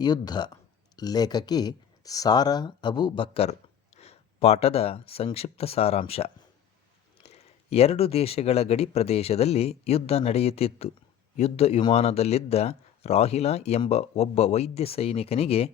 ಯುದ್ಧ. ಲೇಖಕಿ ಸಾರಾ ಅಬು ಬಕ್ಕರ್. ಪಾಠದ ಸಂಕ್ಷಿಪ್ತ ಸಾರಾಂಶ. ಎರಡು ದೇಶಗಳ ಗಡಿ ಪ್ರದೇಶದಲ್ಲಿ ಯುದ್ಧ ನಡೆಯುತ್ತಿತ್ತು. ಯುದ್ಧ ವಿಮಾನದಲ್ಲಿದ್ದ ರಾಹಿಲಾ ಎಂಬ ಒಬ್ಬ ವೈದ್ಯ ಸೈನಿಕನಿಗೆ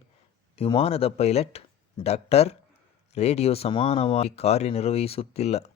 ವಿಮಾನದ ಪೈಲಟ್ ಡಾಕ್ಟರ್ ರೇಡಿಯೋ ಸಮಾನವಾಗಿ ಕಾರ್ಯನಿರ್ವಹಿಸುತ್ತಿಲ್ಲ.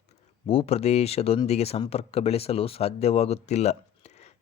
ಭೂಪ್ರದೇಶದೊಂದಿಗೆ ಸಂಪರ್ಕ ಬೆಳೆಸಲು ಸಾಧ್ಯವಾಗುತ್ತಿಲ್ಲ.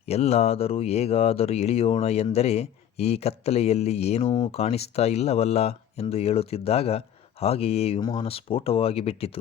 ಎಲ್ಲಾದರೂ ಹೇಗಾದರೂ ಇಳಿಯೋಣ ಎಂದರೆ ಈ ಕತ್ತಲೆಯಲ್ಲಿ ಏನೂ ಕಾಣಿಸ್ತಾ ಇಲ್ಲವಲ್ಲ ಎಂದು ಹೇಳುತ್ತಿದ್ದಾಗ ಹಾಗೆಯೇ ವಿಮಾನ ಸ್ಫೋಟವಾಗಿ ಬಿಟ್ಟಿತು.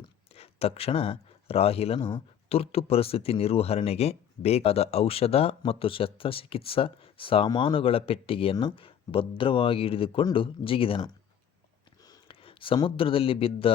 ತಕ್ಷಣ ರಾಹಿಲನು ತುರ್ತು ಪರಿಸ್ಥಿತಿ ನಿರ್ವಹಣೆಗೆ ಬೇಕಾದ ಔಷಧ ಮತ್ತು ಶಸ್ತ್ರಚಿಕಿತ್ಸಾ ಸಾಮಾನುಗಳ ಪೆಟ್ಟಿಗೆಯನ್ನು ಭದ್ರವಾಗಿ ಹಿಡಿದುಕೊಂಡು ಜಿಗಿದನು. ಸಮುದ್ರದಲ್ಲಿ ಬಿದ್ದ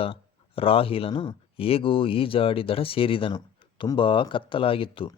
ರಾಹಿಲನು ಹೇಗೋ ಈಜಾಡಿ ದಡ ಸೇರಿದನು. ತುಂಬ ಕತ್ತಲಾಗಿತ್ತು.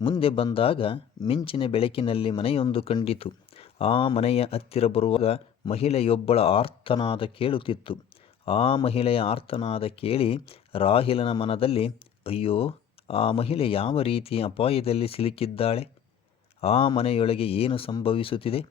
ಮುಂದೆ ಬಂದಾಗ ಮಿಂಚಿನ ಬೆಳಕಿನಲ್ಲಿ ಮನೆಯೊಂದು ಕಂಡಿತು. ಆ ಮನೆಯ ಹತ್ತಿರ ಬರುವಾಗ ಮಹಿಳೆಯೊಬ್ಬಳ ಆರ್ತನಾದ ಕೇಳುತ್ತಿತ್ತು. ಆ ಮಹಿಳೆಯ ಆರ್ತನಾದ ಕೇಳಿ ರಾಹಿಲನ ಮನದಲ್ಲಿ, ಅಯ್ಯೋ, ಆ ಮಹಿಳೆ ಯಾವ ರೀತಿ ಅಪಾಯದಲ್ಲಿ ಸಿಲುಕಿದ್ದಾಳೆ? ಆ ಮನೆಯೊಳಗೆ ಏನು ಸಂಭವಿಸುತ್ತಿದೆ?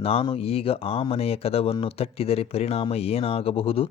ನಾನು ಈಗ ಆ ಮನೆಯ ಕದವನ್ನು ತಟ್ಟಿದರೆ ಪರಿಣಾಮ ಏನಾಗಬಹುದು?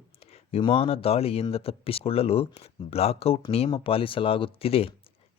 ವಿಮಾನ ದಾಳಿಯಿಂದ ತಪ್ಪಿಸಿಕೊಳ್ಳಲು ಬ್ಲಾಕ್ಔಟ್ ನಿಯಮ ಪಾಲಿಸಲಾಗುತ್ತಿದೆ.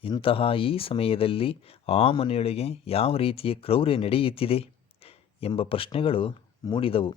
ಇಂತಹ ಈ ಸಮಯದಲ್ಲಿ ಆ ಮನೆಯೊಳಗೆ ಯಾವ ರೀತಿಯ ಕ್ರೌರ್ಯ ನಡೆಯುತ್ತಿದೆ? ಎಂಬ ಪ್ರಶ್ನೆಗಳು ಮೂಡಿದವು.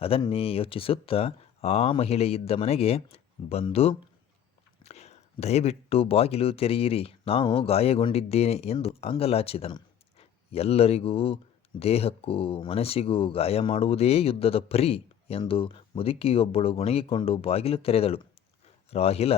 ಅದನ್ನೇ ಯೋಚಿಸುತ್ತಾ ಆ ಮಹಿಳೆ ಇದ್ದ ಮನೆಗೆ ಬಂದು, ದಯವಿಟ್ಟು ಬಾಗಿಲು ತೆರೆಯಿರಿ, ನಾನು ಗಾಯಗೊಂಡಿದ್ದೇನೆ ಎಂದು ಅಂಗಲಾಚಿದನು. ಎಲ್ಲರಿಗೂ, ದೇಹಕ್ಕೂ, ಮನಸ್ಸಿಗೂ ಗಾಯ ಮಾಡುವುದೇ ಯುದ್ಧದ ಪರಿ ಎಂದು ಮುದುಕಿಯೊಬ್ಬಳು ಗೊಣಗಿಕೊಂಡು ಬಾಗಿಲು ತೆರೆದಳು. ರಾಹಿಲ,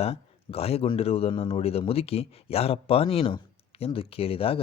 ಗಾಯಗೊಂಡಿರುವುದನ್ನು ನೋಡಿದ ಮುದುಕಿ, ಯಾರಪ್ಪ ನೀನು? ಎಂದು ಕೇಳಿದಾಗ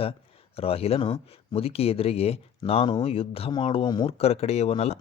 ರಾಹಿಲನು ಮುದುಕಿ ಎದುರಿಗೆ ನಾನು ಯುದ್ಧ ಮಾಡುವ ಮೂರ್ಖರ ಕಡೆಯವನಲ್ಲ,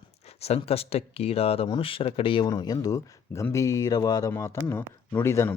ಸಂಕಷ್ಟಕ್ಕೀಡಾದ ಮನುಷ್ಯರ ಕಡೆಯವನು ಎಂದು ಗಂಭೀರವಾದ ಮಾತನ್ನು ನುಡಿದನು.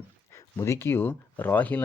ಮುದುಕಿಯು ರಾಹಿಲ,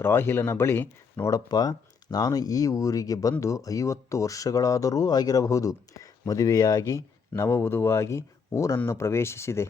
ರಾಹಿಲನ ಬಳಿ, ನೋಡಪ್ಪ, ನಾನು ಈ ಊರಿಗೆ ಬಂದು ಐವತ್ತು ವರ್ಷಗಳಾದರೂ ಆಗಿರಬಹುದು. ಮದುವೆಯಾಗಿ, ನವವಧುವಾಗಿ ಊರನ್ನು ಪ್ರವೇಶಿಸಿದೆ.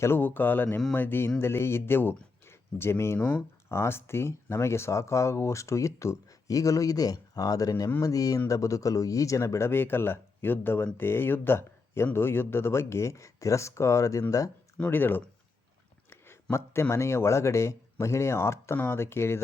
ಕೆಲವು ಕಾಲ ನೆಮ್ಮದಿಯಿಂದಲೇ ಇದ್ದೆವು. ಜಮೀನು ಆಸ್ತಿ ನಮಗೆ ಸಾಕಾಗುವಷ್ಟು ಇತ್ತು. ಈಗಲೂ ಇದೆ. ಆದರೆ ನೆಮ್ಮದಿಯಿಂದ ಬದುಕಲು ಈ ಜನ ಬಿಡಬೇಕಲ್ಲ. ಯುದ್ಧವಂತೆಯೇ ಯುದ್ಧ ಎಂದು ಯುದ್ಧದ ಬಗ್ಗೆ ತಿರಸ್ಕಾರದಿಂದ ನುಡಿದಳು. ಮತ್ತೆ ಮನೆಯ ಒಳಗಡೆ ಮಹಿಳೆಯ ಆರ್ತನಾದ ಕೇಳಿದ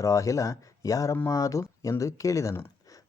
ರಾಹಿಲ ಯಾರಮ್ಮ ಅದು ಎಂದು ಕೇಳಿದನು.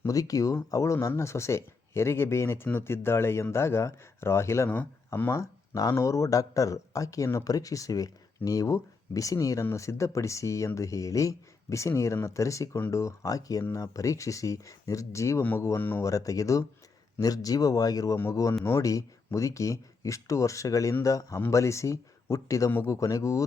ಮುದುಕಿಯು, ಅವಳು ನನ್ನ ಸೊಸೆ. ಹೆರಿಗೆ ಬೇನೆ ತಿನ್ನುತ್ತಿದ್ದಾಳೆ ಎಂದಾಗ ರಾಹಿಲನು, ಅಮ್ಮ, ನಾನೋರ್ವ ಡಾಕ್ಟರ್. ಆಕೆಯನ್ನು ಪರೀಕ್ಷಿಸುವೆ. ನೀವು ಬಿಸಿ ನೀರನ್ನು ಸಿದ್ಧಪಡಿಸಿ ಎಂದು ಹೇಳಿ, ಬಿಸಿ ನೀರನ್ನು ತರಿಸಿಕೊಂಡು ಆಕೆಯನ್ನು ಪರೀಕ್ಷಿಸಿ ನಿರ್ಜೀವ ಮಗುವನ್ನು ಹೊರತೆಗೆದು, ನಿರ್ಜೀವವಾಗಿರುವ ಮಗುವನ್ನು ನೋಡಿ ಮುದುಕಿ ಇಷ್ಟು ವರ್ಷಗಳಿಂದ ಹಂಬಲಿಸಿ ಹುಟ್ಟಿದ ಮಗು ಕೊನೆಗೂ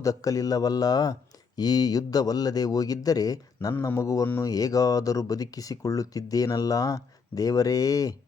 ದಕ್ಕಲಿಲ್ಲವಲ್ಲ? ಈ ಯುದ್ಧವಲ್ಲದೆ ಹೋಗಿದ್ದರೆ ನನ್ನ ಮಗುವನ್ನು ಹೇಗಾದರೂ ಬದುಕಿಸಿಕೊಳ್ಳುತ್ತಿದ್ದೇನಲ್ಲ? ದೇವರೇ,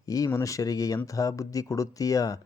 ಈ ಮನುಷ್ಯರಿಗೆ ಎಂತಹ ಬುದ್ಧಿ ಕೊಡುತ್ತೀಯಾ?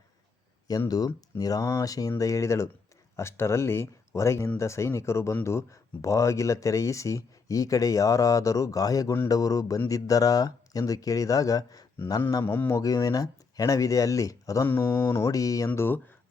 ಎಂದು ನಿರಾಶೆಯಿಂದ ಹೇಳಿದಳು. ಅಷ್ಟರಲ್ಲಿ ಹೊರಗಿನಿಂದ ಸೈನಿಕರು ಬಂದು ಬಾಗಿಲ ತೆರೆಯಿಸಿ, ಈ ಕಡೆ ಯಾರಾದರೂ ಗಾಯಗೊಂಡವರು ಬಂದಿದ್ದರಾ? ಎಂದು ಕೇಳಿದಾಗ, ನನ್ನ ಮೊಮ್ಮಗುವಿನ ಹೆಣವಿದೆ ಅಲ್ಲಿ, ಅದನ್ನು ನೋಡಿ ಎಂದು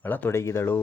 ಅಳತೊಡಗಿದಳು.